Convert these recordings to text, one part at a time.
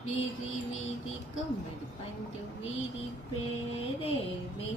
వీరి వీరి కుమ్మడి పండు వీరి పేరేమి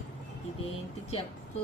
ఇదేంటి చెప్పు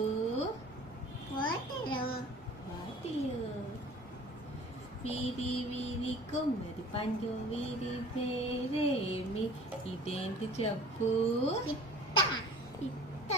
వాటిలో వాటిలో వీరి వీరి కుమ్మడి పండు వీరి పేరేమి ఇదేంటి చెప్పు పిట్ట ఇట్ట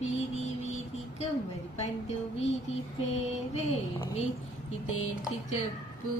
వీరి వీరి కుమ్మడి పండు వీరి పేరేమి ఇదేంటి చెప్పు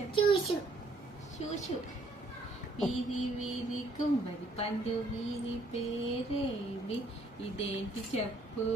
చూసు చూచు. వీరి వీరి కుమ్మరి పండు వీరి పేరేమి? ఇదేంటి చెప్పు?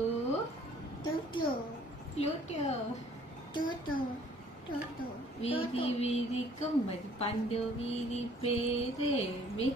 వీరి వీరి కుమ్మరి పండు వీరి పేరేమి?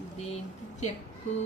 ఇదేంటి చెప్పు?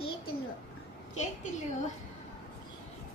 చేతులు. చేతులు.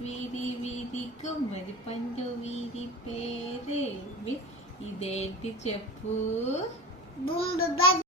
వీరి వీరి కుమ్మరి పండు వీరి పేరేమి? ఇదేంటి చెప్పు?